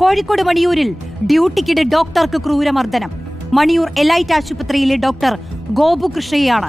കോഴിക്കോട് മണിയൂരിൽ ഡ്യൂട്ടിക്കിടെ ഡോക്ടർക്ക് ക്രൂരമർദ്ദനം. മണിയൂർ എലൈറ്റ് ആശുപത്രിയിലെ ഡോക്ടർ ഗോപു കൃഷ്ണയെയാണ്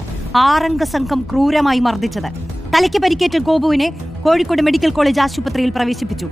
ആറംഗ സംഘം ക്രൂരമായി മർദ്ദിച്ചത്. തലയ്ക്ക് പരിക്കേറ്റ ഗോപുവിനെ കോഴിക്കോട് മെഡിക്കൽ കോളേജ് ആശുപത്രിയിൽ പ്രവേശിപ്പിച്ചു.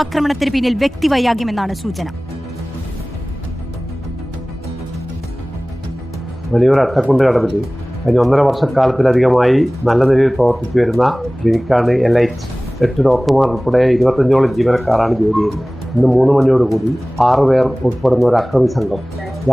ആക്രമണത്തിന് പിന്നിൽ വ്യക്തിവൈരാഗ്യമെന്നാണ് സൂചന. വലിയൊരു അട്ടക്കുണ്ട് കടവിൽ കഴിഞ്ഞ ഒന്നര വർഷക്കാലത്തിലധികമായി നല്ല നിലയിൽ പ്രവർത്തിച്ചു വരുന്ന ക്ലിനിക്കാണ് എലൈറ്റ്. എട്ട് ഡോക്ടർമാർ ഉൾപ്പെടെ ഇരുപത്തഞ്ചോളം ജീവനക്കാരാണ് ജോലി ചെയ്യുന്നത്. ഇന്ന് മൂന്ന് മണിയോടുകൂടി ആറ് പേർ ഉൾപ്പെടുന്ന ഒരു അക്രമി സംഘം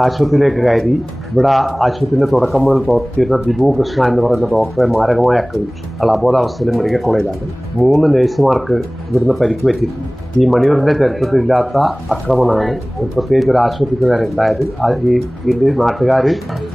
ആശുപത്രിയിലേക്ക് കയറി. ഇവിടെ ആശുപത്രിയുടെ തുടക്കം മുതൽ പ്രവർത്തിച്ചിരുന്ന ദിബു കൃഷ്ണ എന്ന് പറയുന്ന ഡോക്ടറെ മാരകമായി ആക്രമിച്ചു. അയാൾ അബോധാവസ്ഥയിൽ മെഡിക്കൽ കോളേജിലാണ്. മൂന്ന് നഴ്സുമാർക്ക് ഇവിടുന്ന് പരിക്ക് പറ്റിയിട്ടുണ്ട്. ഈ മണിയൂരിന്റെ ചരിത്രത്തിലില്ലാത്ത ആക്രമണമാണ് പ്രത്യേകിച്ച് ഒരു ആശുപത്രിക്ക് നേരെ ഉണ്ടായത്. ഈ ഇതിൽ നാട്ടുകാർ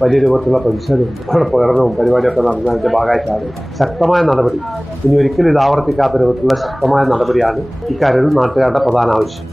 വലിയ രൂപത്തിലുള്ള പ്രതിഷേധവും പ്രകടനവും പരിപാടിയൊക്കെ നടന്നതിന്റെ ഭാഗമായിട്ടാണ് ശക്തമായ നടപടി. ഇനി ഒരിക്കലും ഇത് ആവർത്തിക്കാത്ത രൂപത്തിലുള്ള ശക്തമായ നടപടിയാണ് ഇക്കാര്യത്തിൽ നാട്ടുകാരുടെ പ്രധാന ആവശ്യം.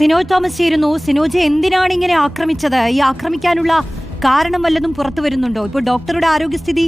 സിനോജ് തോമസ് ചേരുന്നു. സിനോജ് എന്തിനാണ് ഇങ്ങനെ ആക്രമിച്ചത്? ഈ ആക്രമിക്കാനുള്ള കാരണം വല്ലതും പുറത്തു വരുന്നുണ്ടോ? ഇപ്പോൾ ഡോക്ടറുടെ ആരോഗ്യസ്ഥിതി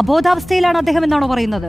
അബോധാവസ്ഥയിലാണ് അദ്ദേഹം എന്നാണോ പറയുന്നത്?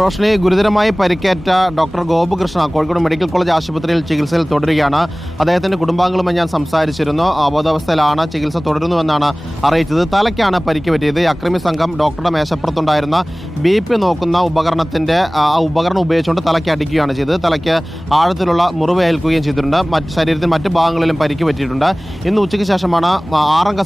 റോഷനി ഗുരുതരമായി പരിക്കേറ്റ doctor Gopakrishna Kozhikode medical college ആശുപത്രിയിൽ ചികിത്സയിൽ തുടരുകയാണ്. അദ്ദേഹത്തിന്റെ കുടുംബാംഗങ്ങളുമായി ഞാൻ സംസാരിച്ചിരുന്നു. അബോധാവസ്ഥയിലാണ് ചികിത്സ തുടരുന്നുവെന്നാണ് അറിയിച്ചത്. തലയ്ക്കാണ് പരിക്ക് പറ്റിയത് അക്രമി സംഘം ഡോക്ടറുടെ മേശപ്പുറത്തുണ്ടായിരുന്ന ബി പി നോക്കുന്ന ഉപകരണത്തിന്റെ ആ ഉപകരണം ഉപയോഗിച്ചുകൊണ്ട് തലയ്ക്ക് അടിക്കുകയാണ് ചെയ്തത്. തലയ്ക്ക് ആഴത്തിലുള്ള മുറിവ് ഏൽക്കുകയും ചെയ്തിട്ടുണ്ട്. മറ്റ് ശരീരത്തിന് മറ്റ് ഭാഗങ്ങളിലും പരിക്ക് പറ്റിയിട്ടുണ്ട്. ഇന്ന് ഉച്ചയ്ക്ക് ശേഷമാണ് ആറംഗ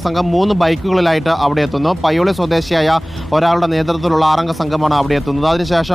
സംഘം മൂന്ന് ബൈക്കുകളിലായിട്ട് അവിടെ എത്തുന്നു. പയ്യോളി സ്വദേശിയായ ഒരാളുടെ നേതൃത്വത്തിലുള്ള ആറംഗ സംഘമാണ് അവിടെ എത്തുന്നത്. അതിനുശേഷം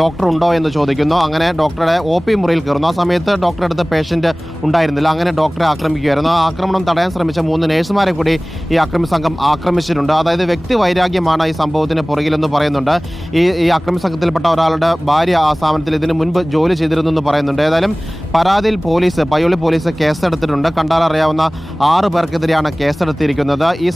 ഡോക്ടർ ഉണ്ടോ എന്ന് ചോദിക്കുന്നു. അങ്ങനെ ഡോക്ടറുടെ ഒ പി മുറിയിൽ കയറുന്നു. ആ സമയത്ത് ഡോക്ടറെ അടുത്ത് പേഷ്യന്റ് ഉണ്ടായിരുന്നില്ല. അങ്ങനെ ഡോക്ടറെ ആക്രമിക്കുകയായിരുന്നു. ആ ആക്രമണം തടയാൻ ശ്രമിച്ച മൂന്ന് നേഴ്സുമാരെ കൂടി ഈ അക്രമി സംഘം ആക്രമിച്ചിട്ടുണ്ട്. അതായത് വ്യക്തി വൈരാഗ്യമാണ് ഈ സംഭവത്തിന് പുറകിലെന്ന് പറയുന്നുണ്ട്. ഈ ഈ അക്രമി സംഘത്തിൽപ്പെട്ട ഒരാളുടെ ഭാര്യ ആ സ്ഥാപനത്തിൽ ഇതിന് മുൻപ് ജോലി ചെയ്തിരുന്നു എന്ന് പറയുന്നുണ്ട്. ഏതായാലും പരാതിയിൽ പോലീസ് പയ്യോളി പോലീസ് കേസെടുത്തിട്ടുണ്ട്. കണ്ടാൽ അറിയാവുന്ന ആറ് പേർക്കെതിരെയാണ് കേസെടുത്തിരിക്കുന്നത്. ഈ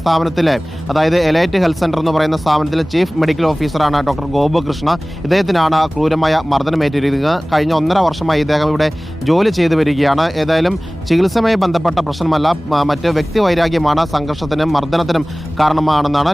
സ്ഥാപനത്തിലെ അതായത് എലൈറ്റ് ഹെൽത്ത് സെന്റർ എന്ന് പറയുന്ന സ്ഥാപനത്തിലെ ചീഫ് മെഡിക്കൽ ഓഫീസറാണ് ഡോക്ടർ ഗോപകൃഷ്ണ. ഇദ്ദേഹത്തിനാണ് ക്രൂരമായ മർദ്ദനമേറ്റിരിക്കുന്നത് കഴിഞ്ഞ ഒന്നര വർഷമായി ഇദ്ദേഹം ഇവിടെ ജോലി ചെയ്തു വരികയാണ്. ഏതായാലും ചികിത്സയുമായി ബന്ധപ്പെട്ട പ്രശ്നമല്ല. മറ്റ് വ്യക്തി വൈരാഗ്യമാണ്. സംഘർഷത്തിനും മർദ്ദനത്തിനും കാരണമാണെന്നാണ്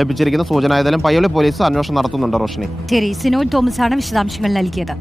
ലഭിച്ചിരിക്കുന്ന സൂചന. ഏതായാലും പയ്യോളി പോലീസ് അന്വേഷണം നടത്തുന്നുണ്ട് റോഷിനി. ശരി സിനോജ് തോമസ് ആണ് വിശദാംശങ്ങൾ നൽകിയത്.